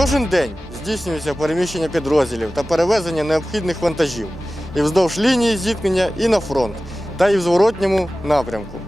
Кожен день здійснюється переміщення підрозділів та перевезення необхідних вантажів і вздовж лінії зіткнення, і на фронт, та і в зворотньому напрямку.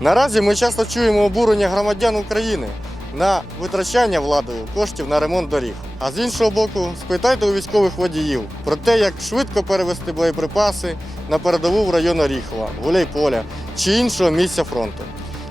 Наразі ми часто чуємо обурення громадян України на витрачання владою коштів на ремонт доріг. А з іншого боку, спитайте у військових водіїв про те, як швидко перевести боєприпаси на передову в район Оріхова, Гуляйполя чи іншого місця фронту.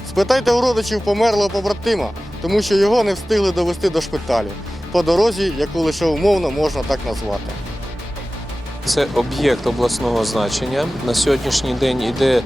Спитайте у родичів померлого побратима, тому що його не встигли довести до шпиталю по дорозі, яку лише умовно можна так назвати. Це об'єкт обласного значення. На сьогоднішній день іде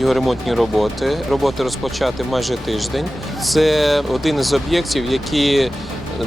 його ремонтні роботи. Роботи розпочати майже тиждень. Це один із об'єктів, який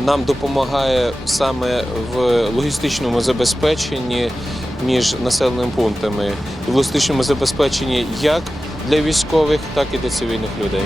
нам допомагає саме в логістичному забезпеченні між населеними пунктами, в логістичному забезпеченні як для військових, так і для цивільних людей.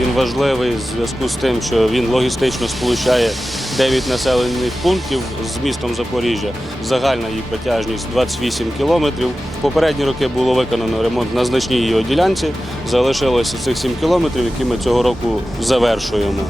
Він важливий в зв'язку з тим, що він логістично сполучає 9 населених пунктів з містом Запоріжжя. Загальна їх протяжність 28 кілометрів. Попередні роки було виконано ремонт на значній його ділянці. Залишилося цих 7 кілометрів, які ми цього року завершуємо.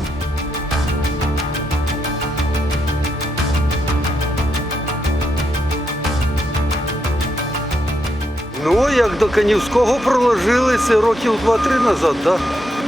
Ну, як до Канівського проложили це років 2-3 назад, да?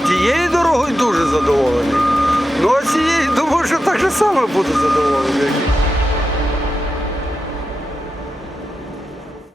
Тією дорогою дуже задоволений. Ну а цією думаю, що так же само буду задоволений.